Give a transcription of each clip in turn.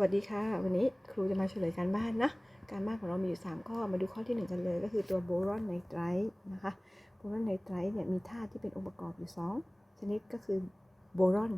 วัสดีค่ะ วันนี้ครูจะมาเฉลยการบ้านนะ การบ้านของเรามีอยู่ 3 ข้อ มาดูข้อที่ 1 กันเลย ก็คือตัวโบรอนไนไตรท์นะคะโบรอนไนไตรท์เนี่ยมีธาตุที่เป็นองค์ประกอบอยู่ 2 ชนิดก็คือโบรอน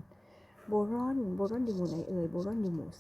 โบรอน โบรอนอยู่หมู่ไหนเอ่ย โบรอนอยู่หมู่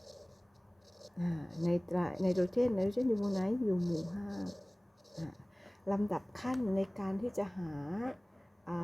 3อ่าไนไตรไนโตรเจนไนโตรเจนอยู่หมู่ไหนอยู่หมู่5อ่าลำดับขั้นในการที่จะหาเอา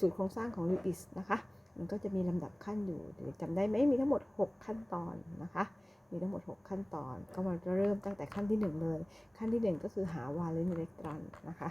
สูตรโครงสร้างของลิปิสนะคะ มันก็จะมีลำดับขั้นอยู่จำได้ไหมมีทั้งหมด 6 ขั้นตอนนะคะ มีทั้งหมด 6 ขั้นตอน ก็มาเริ่มตั้งแต่ขั้นที่ 1 เลย ขั้นที่ 1 ก็คือหาวาเลนต์อิเล็กตรอนนะคะ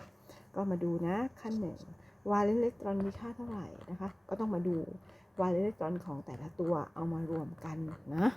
ก็มาดูนะขั้นหนึ่งวาเลนต์อิเล็กตรอนมีค่าเท่าไหร่นะคะ ก็ต้องมาดูวาเลนต์อิเล็กตรอนของแต่ละตัวเอามารวมกันนะ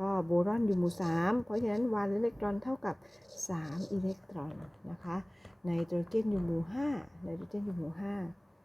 ก็โบรอนอยู่หมู่ 3 เพราะฉะนั้นวาเลนต์อิเล็กตรอนเท่ากับ 3 อิเล็กตรอนนะคะไนโตรเจนอยู่หมู่ 5 ไนโตรเจนอยู่หมู่ 5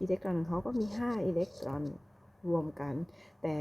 อิเล็กตรอนของเขาก็มี 5 อิเล็กตรอนรวมกัน แต่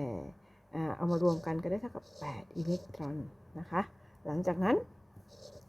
เอามารวมกันก็ได้เท่ากับ 8 อิเล็กตรอนนะคะ หลังจากนั้น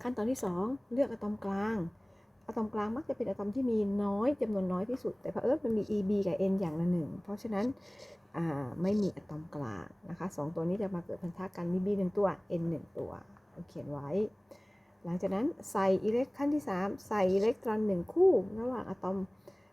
ขั้นตอนที่ 2 เลือกอะตอมกลาง อะตอมกลางมักจะเป็นอะตอมที่มีน้อยจำนวนน้อยที่สุด แต่เผอิญมันมี EB กับ N อย่างละหนึ่ง เพราะฉะนั้นไม่มีอะตอมกลางนะคะสองตัวนี้จะมาเกิดพันธะกันมี B หนึ่งตัว N หนึ่งตัวเขียนไว้ หลังจากนั้นใส่อิเล็กขั้นที่ 3 ใส่อิเล็กตรอนหนึ่งคู่ ระหว่างอะตอม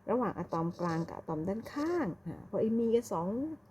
ระหว่างอะตอมกลางกับอะตอมด้านข้างเพราะมีกันสอง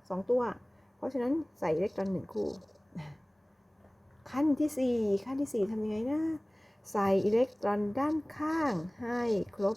สองตัว เพราะฉะนั้นใส่อิเล็กตรอนหนึ่งคู่ ขั้นที่ 4 ขั้นที่ 4ทำยังไงนะ ใส่อิเล็กตรอนด้านข้างให้ครบ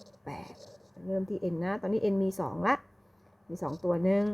8 เริ่มที่ n นะ ตอนนี้ n มี 2 ละ มี 2 ตัวหนึ่ง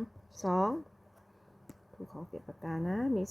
2ครูขอเก็บปากกานะ มี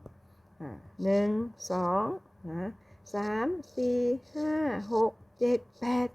2อ่าหนึ่งสองนะสามสี่ห้าหกเจ็ดแปด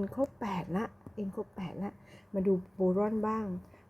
n ครบ8ละ n ครบ8ละมาดูโบรอนบ้าง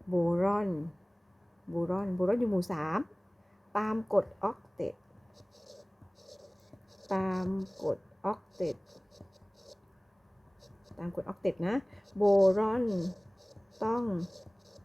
โบรอน โบรอน โบรอนอยู่หมู่ 3 ตามกฎออกเตตตามกฎออกเตตตามกฎออกเตตนะ โบรอนต้อง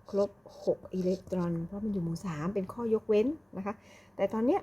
ครบ 6 อิเล็กตรอน เพราะมันอยู่หมู่ 3 เป็นข้อยกเว้นนะคะ แต่ตอนเนี้ย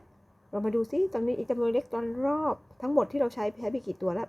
เรามาดูซิตอนนี้จำนวนอิเล็กตรอนรอบทั้งหมดที่เราใช้ใช้ไปกี่ตัวแล้ว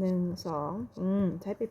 หนึ่งสองอืมใช้ไป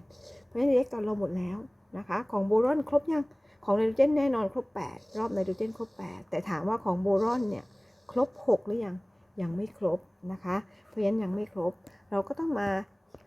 8เพราะฉะนั้นอิเล็กตรอนเราหมดแล้วนะคะ ของโบรอนครบยังของไนโตรเจนแน่นอนครบ 8 รอบไนโตรเจนครบ 8 แต่ถามว่าของโบรอนเนี่ยครบ 6 หรือยังยังไม่ครบนะคะ เพราะฉะนั้นยังไม่ครบ เราก็ต้องมา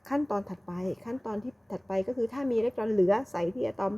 ขั้นตอนถัดไป ขั้นตอนที่ถัดไปก็คือถ้ามีอิเล็กตรอนเหลือใส่ที่อะตอม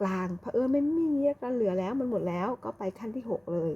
กลางเผอิญไม่มีอิเล็กตรอนเหลือแล้วมันหมดแล้วก็ไปขั้นที่ 6 เลย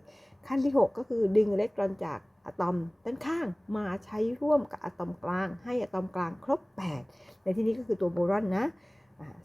ขั้นที่ 6 ก็คือดึงอิเล็กตรอนจาก อะตอมด้านข้างมาใช้ร่วมกับอะตอมกลาง ให้อะตอมกลางครบ 8 ในที่นี้ก็คือตัวโบรอนนะ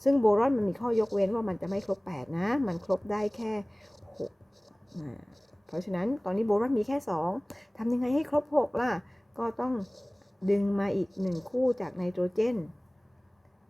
ซึ่งโบรอนมันมีข้อยกเว้นว่ามันจะไม่ครบ 8 นะ มันครบได้แค่6เพราะฉะนั้นตอนนี้โบรอนมีแค่ 2ทำยังไงให้ครบ 6 ล่ะ ก็ต้องดึงมาอีก 1 คู่จากไนโตรเจน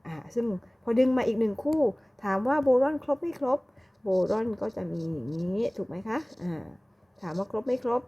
อ่าซึ่งพอดึงมาอีก 1 คู่ ถามว่าโบรอนครบไม่ครบ โบรอนก็จะมีอย่างนี้ถูกไหมคะอ่าถามว่าครบไม่ครบ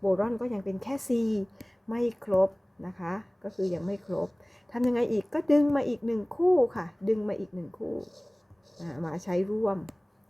โบรอนก็ยังเป็นแค่ C ไม่ครบนะคะ ก็คือยังไม่ครบทำยังไงอีกก็ดึงมาอีกหนึ่งคู่ค่ะ ดึงมาอีกหนึ่งคู่มาใช้ร่วม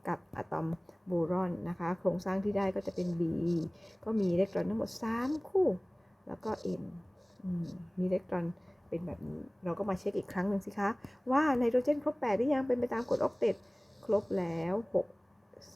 กับอะตอมโบรอนนะคะ โครงสร้างที่ได้ก็จะเป็น B ก็มีอิเล็กตรอนทั้งหมด 3 คู่ แล้วก็ N อืมมีอิเล็กตรอนเป็นแบบนี้ เราก็มาเช็คอีกครั้งหนึ่งสิคะ ว่าไนโตรเจนครบ8หรือยังเป็นไปตามกฎออกเตตครบแล้ว 6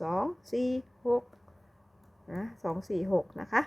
2 4 6นะ2 4 6 นะคะ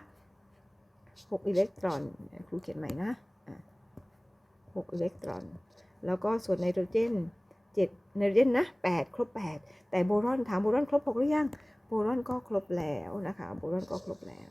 6 อิเล็กตรอน ครูเขียนใหม่นะอะ6อิเล็กตรอน แล้วก็ส่วนไนโตรเจน7ไนโตรเจนนะ8 ครบ 8 แต่โบรอนถามโบรอนครบ 6 หรือยัง โบรอนก็ครบแล้วนะคะ โบรอนก็ครบแล้ว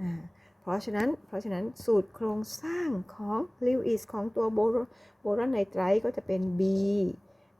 อ่าเพราะฉะนั้น เพราะฉะนั้นสูตรโครงสร้างของลิวอิสของตัวโบรโบรอนไนไตร์ก็จะเป็น B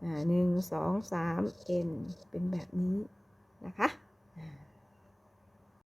อ่าหนึ่งสองสาม N เป็นแบบนี้นะคะ